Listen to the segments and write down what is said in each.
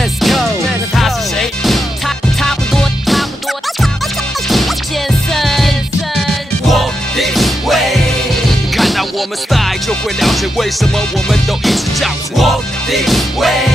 Let's go，他他是谁？差差不多，差不多。先生，Walk this way。看到我们 style 就会了解为什么我们都一直这样子。Walk this way。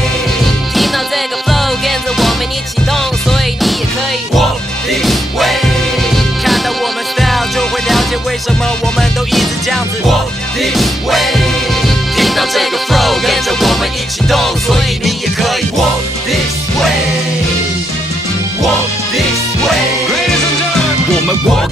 听到这个 flow 跟着我们一起动，所以你也可以。Walk this way。看到我们 style 就会了解为什么我们都一直这样子。Walk this way。听到这个 flow 跟着我们一起动，所以你也可以。Walk。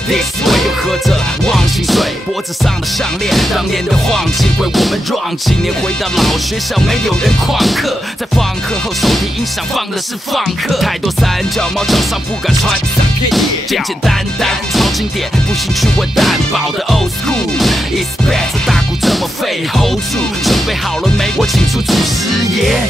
This way，又喝着忘情水，脖子上的项链，当年的晃金龟。我们 run 几年回到老学校，没有人旷课，在放课后手提音响放的是放课，太多三脚猫脚上不敢穿三片叶，简简单单超经典，不信去问蛋堡的 old school。It's bad，这大鼓这么废，hold 住，准备好了没？我请出祖师爷。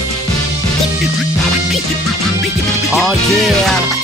Oh yeah！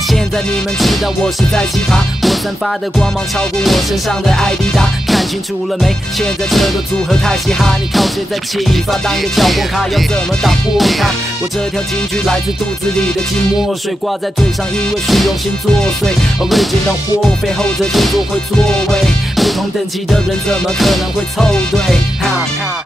现在你们知道我是在奇葩，我散发的光芒超过我身上的艾迪达，看清楚了没？现在这个组合太嘻哈，你靠谁在启发？当个搅和咖，要怎么打破它？我这条金句来自肚子里的金墨水，挂在嘴上，因为虚荣心作祟。Original 货费后者就坐回座位，不同等级的人怎么可能会凑对？哈哈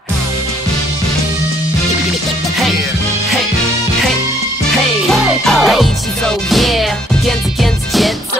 起走耶，跟着跟着节奏，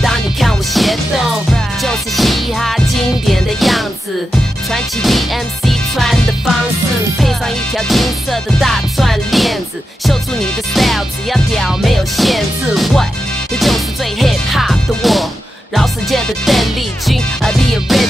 当你看我鞋动，就是嘻哈经典的样子，传奇 DMC 穿的方式，配上一条金色的大钻链子，秀出你的 style，只要屌没有限制，What？这就是最 hip hop 的我，饶世界的邓丽君，I be a r i t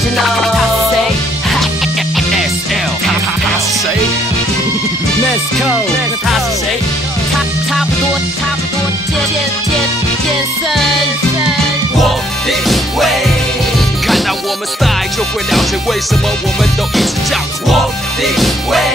为什么我们都一直这样子？Walk this way。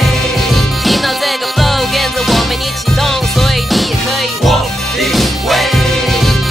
听到这个 flow，跟着我们一起动，所以你也可以。Walk this way。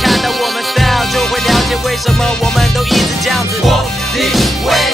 看到我们 style，就会了解为什么我们都一直这样子。Walk this way。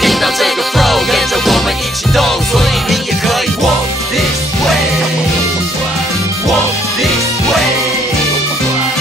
听到这个 flow，跟着我们一起动，所以你也可以。Walk this way。Walk this way。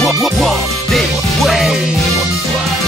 Walk walk this way。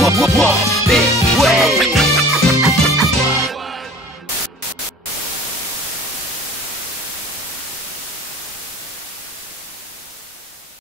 Walk walk this way。